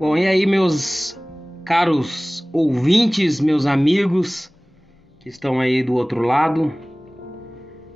Bom, e aí, meus caros ouvintes, meus amigos que estão aí do outro lado,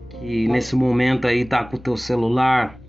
que nesse momento aí tá com o teu celular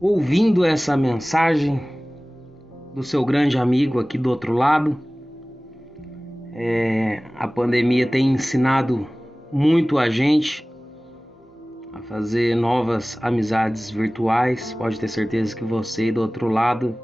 ouvindo essa mensagem do seu grande amigo aqui do outro lado. É, a pandemia tem ensinado muito a gente a fazer novas amizades virtuais. Pode ter certeza que você do outro lado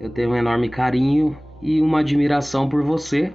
eu tenho um enorme carinho e uma admiração por você,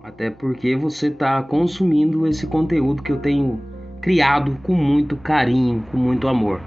até porque você está consumindo esse conteúdo que eu tenho criado com muito carinho, com muito amor.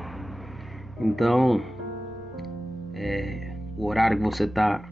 Então, é, o horário que você está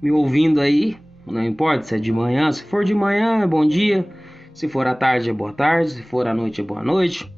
me ouvindo aí, não importa se é de manhã, se for de manhã é bom dia, se for à tarde é boa tarde, se for à noite é boa noite,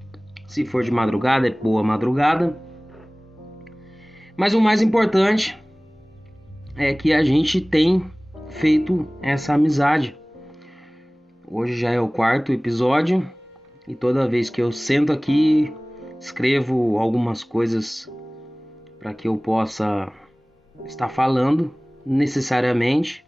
se for de madrugada é boa madrugada. Mas o mais importante é que a gente tem feito essa amizade. Hoje já é o quarto episódio e toda vez que eu sento aqui, escrevo algumas coisas para que eu possa estar falando necessariamente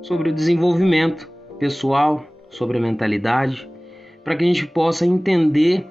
sobre o desenvolvimento pessoal, sobre a mentalidade, para que a gente possa entender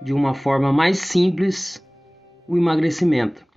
de uma forma mais simples o emagrecimento.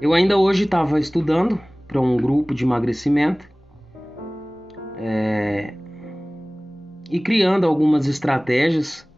Eu ainda hoje estava estudando para um grupo de emagrecimento é, e criando algumas estratégias,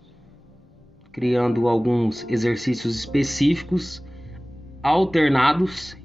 criando alguns exercícios específicos alternados,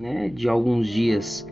né, de alguns dias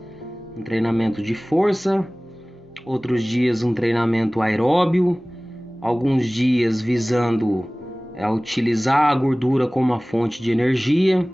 um treinamento de força, outros dias um treinamento aeróbio, alguns dias visando é, utilizar a gordura como uma fonte de energia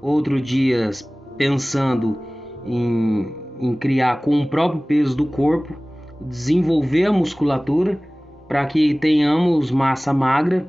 outro dias pensando em, em criar com o próprio peso do corpo, desenvolver a musculatura para que tenhamos massa magra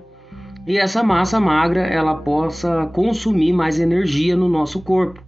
e essa massa magra ela possa consumir mais energia no nosso corpo,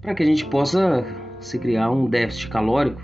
para que a gente possa se criar um déficit calórico.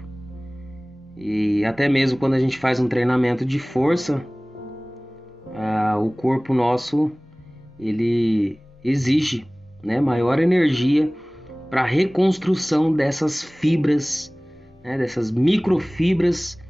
E até mesmo quando a gente faz um treinamento de força, ah, o corpo nosso ele exige né, maior energia para a reconstrução dessas fibras, né, dessas microfibras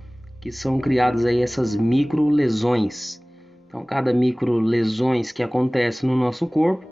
que são criadas aí essas micro lesões. Então, cada micro lesões que acontece no nosso corpo,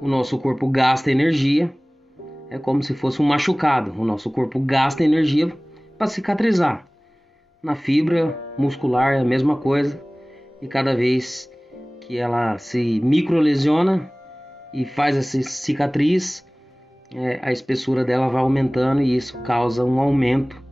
o nosso corpo gasta energia, é como se fosse um machucado. O nosso corpo gasta energia para cicatrizar. Na fibra muscular é a mesma coisa, e cada vez que ela se microlesiona, e faz essa cicatriz, é, a espessura dela vai aumentando e isso causa um aumento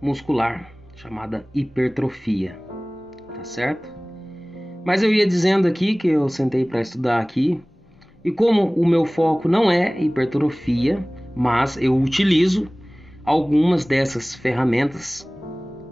muscular, chamada hipertrofia, tá certo? Mas eu ia dizendo aqui que eu sentei para estudar aqui, e como o meu foco não é hipertrofia, mas eu utilizo algumas dessas ferramentas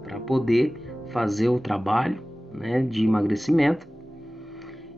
para poder fazer o trabalho né, de emagrecimento.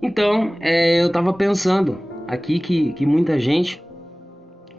Então, é, eu estava pensando aqui que, que muita gente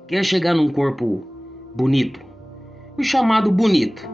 quer chegar num corpo bonito. O chamado bonito.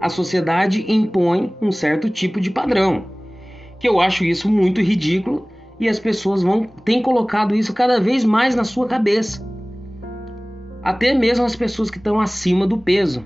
A sociedade impõe um certo tipo de padrão, que eu acho isso muito ridículo e as pessoas vão têm colocado isso cada vez mais na sua cabeça. Até mesmo as pessoas que estão acima do peso.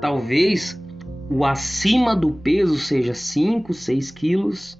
Talvez o acima do peso seja 5, 6 quilos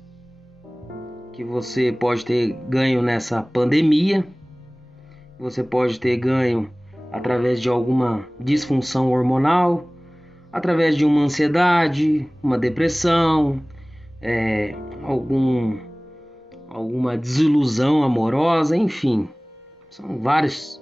que você pode ter ganho nessa pandemia, você pode ter ganho através de alguma disfunção hormonal, através de uma ansiedade, uma depressão, é, algum, alguma desilusão amorosa, enfim, são várias,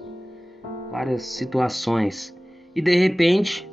várias situações. E de repente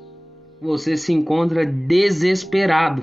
você se encontra desesperado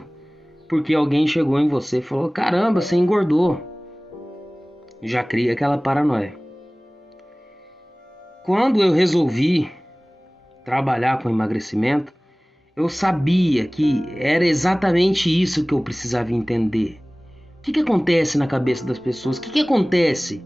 porque alguém chegou em você e falou: caramba, você engordou já cria aquela paranoia. Quando eu resolvi trabalhar com emagrecimento, eu sabia que era exatamente isso que eu precisava entender. O que, que acontece na cabeça das pessoas? O que, que acontece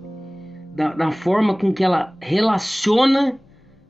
da, da forma com que ela relaciona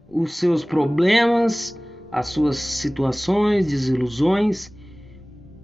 os seus problemas, as suas situações, desilusões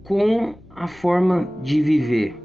com a forma de viver?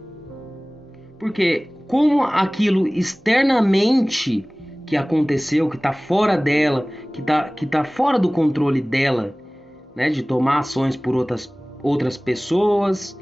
Porque como aquilo externamente que aconteceu, que está fora dela, que está que tá fora do controle dela, né, de tomar ações por outras, outras pessoas,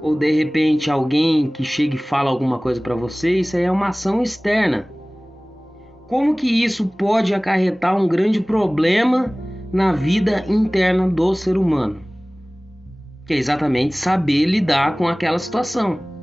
ou de repente alguém que chega e fala alguma coisa para você, isso aí é uma ação externa. Como que isso pode acarretar um grande problema na vida interna do ser humano? Que é exatamente saber lidar com aquela situação.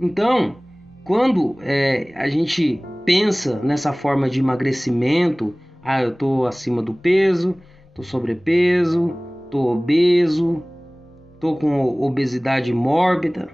Então, quando é, a gente pensa nessa forma de emagrecimento, ah, eu tô acima do peso, tô sobrepeso, tô obeso, tô com obesidade mórbida,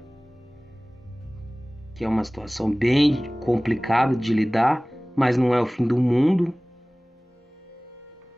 que é uma situação bem complicada de lidar, mas não é o fim do mundo.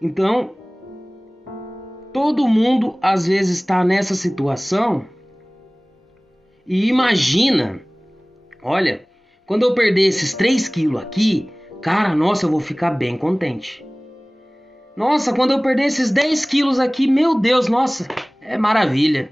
Então, todo mundo às vezes está nessa situação e imagina, olha, quando eu perder esses 3 quilos aqui, cara, nossa, eu vou ficar bem contente. Nossa, quando eu perder esses 10 quilos aqui, meu Deus, nossa, é maravilha.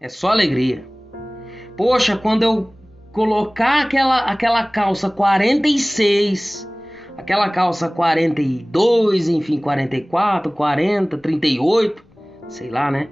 É só alegria. Poxa, quando eu colocar aquela, aquela calça 46, aquela calça 42, enfim, 44, 40, 38, sei lá, né?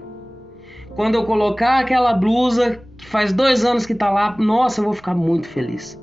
Quando eu colocar aquela blusa faz dois anos que tá lá, nossa, eu vou ficar muito feliz.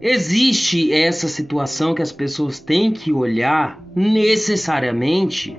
Existe essa situação que as pessoas têm que olhar necessariamente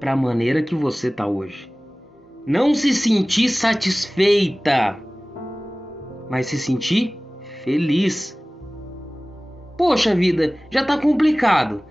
para a maneira que você tá hoje. Não se sentir satisfeita mas se sentir feliz. Poxa vida, já tá complicado.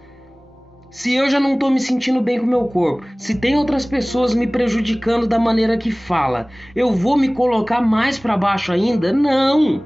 Se eu já não tô me sentindo bem com meu corpo, se tem outras pessoas me prejudicando da maneira que fala, eu vou me colocar mais para baixo ainda? Não.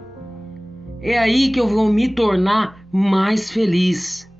É aí que eu vou me tornar mais feliz.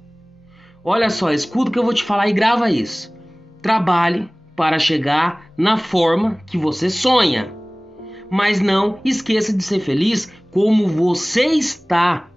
Olha só, escuta o que eu vou te falar e grava isso. Trabalhe para chegar na forma que você sonha mas não esqueça de ser feliz como você está.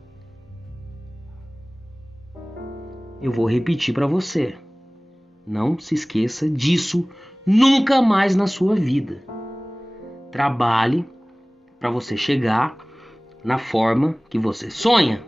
Eu vou repetir para você. Não se esqueça disso nunca mais na sua vida. Trabalhe para você chegar na forma que você sonha.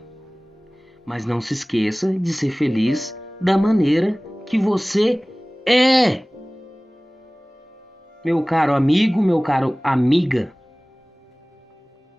Mas não se esqueça de ser feliz da maneira que você é. Meu caro amigo, meu caro amiga,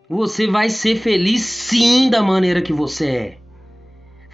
você vai ser feliz sim da maneira que você é.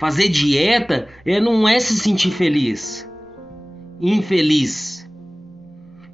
Fazer dieta é, não é se sentir feliz, infeliz.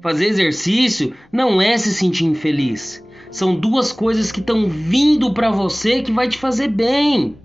Fazer exercício não é se sentir infeliz. São duas coisas que estão vindo para você que vai te fazer bem.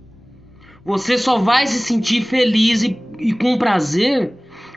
Você só vai se sentir feliz e, e com prazer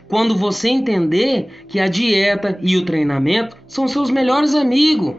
quando você entender que a dieta e o treinamento são seus melhores amigos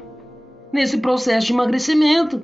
nesse processo de emagrecimento.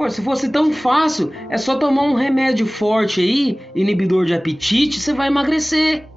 Pô, se fosse tão fácil, é só tomar um remédio forte aí, inibidor de apetite, você vai emagrecer.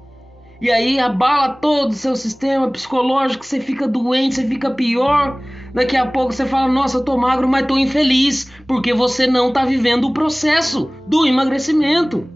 E aí abala todo o seu sistema psicológico, você fica doente, você fica pior. Daqui a pouco você fala: "Nossa, eu tô magro, mas tô infeliz", porque você não tá vivendo o processo do emagrecimento.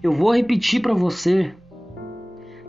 Eu vou repetir para você.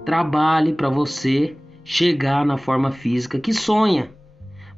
Trabalhe para você chegar na forma física que sonha.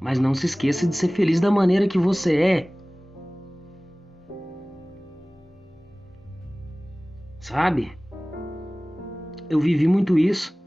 Mas não se esqueça de ser feliz da maneira que você é. Sabe? Eu vivi muito isso.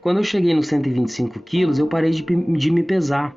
Quando eu cheguei nos 125 quilos, eu parei de, de me pesar.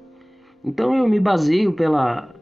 Então eu me baseio pela,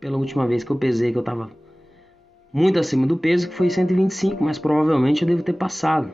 pela última vez que eu pesei, que eu estava muito acima do peso, que foi 125, mas provavelmente eu devo ter passado.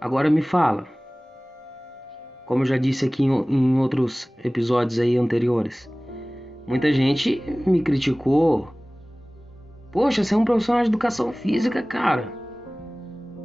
Agora me fala, como eu já disse aqui em, outros episódios aí anteriores, muita gente me criticou. Poxa, você é um profissional de educação física, cara.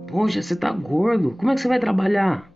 Poxa, você tá gordo. Como é que você vai trabalhar?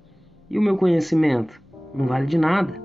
E o meu conhecimento? Não vale de nada.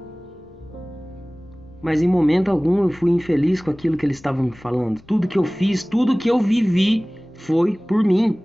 Mas em momento algum eu fui infeliz com aquilo que eles estavam me falando. Tudo que eu fiz, tudo que eu vivi foi por mim.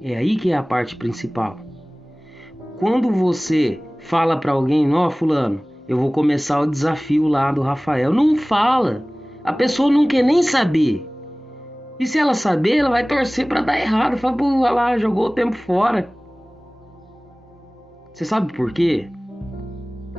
É aí que é a parte principal. Quando você fala para alguém, ó, oh, fulano, eu vou começar o desafio lá do Rafael, não fala. A pessoa não quer nem saber. E se ela saber, ela vai torcer para dar errado. Fala, pô, vai lá, jogou o tempo fora. Você sabe por quê?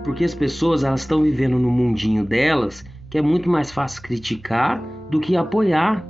Porque as pessoas elas estão vivendo no mundinho delas, que é muito mais fácil criticar do que apoiar.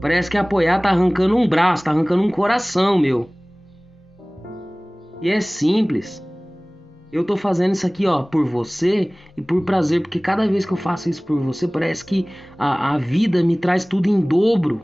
Parece que apoiar tá arrancando um braço, tá arrancando um coração, meu. E é simples. Eu tô fazendo isso aqui, ó, por você e por prazer, porque cada vez que eu faço isso por você, parece que a, a vida me traz tudo em dobro,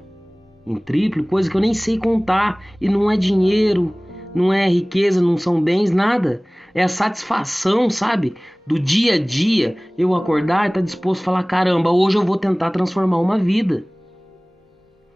em triplo, coisa que eu nem sei contar. E não é dinheiro, não é riqueza, não são bens, nada. É a satisfação, sabe? Do dia a dia, eu acordar e estar tá disposto a falar: caramba, hoje eu vou tentar transformar uma vida.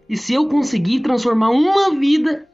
E se eu conseguir transformar uma vida,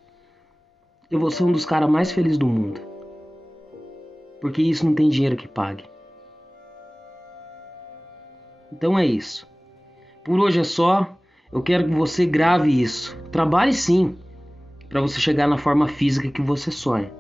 eu vou ser um dos caras mais felizes do mundo porque isso não tem dinheiro que pague. Então é isso. Por hoje é só. Eu quero que você grave isso. Trabalhe sim, para você chegar na forma física que você sonha.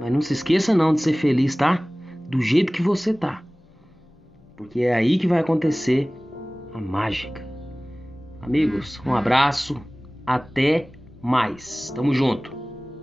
Mas não se esqueça não de ser feliz, tá? Do jeito que você tá. Porque é aí que vai acontecer a mágica. Amigos, um abraço, até mais. Tamo junto.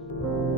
Thank you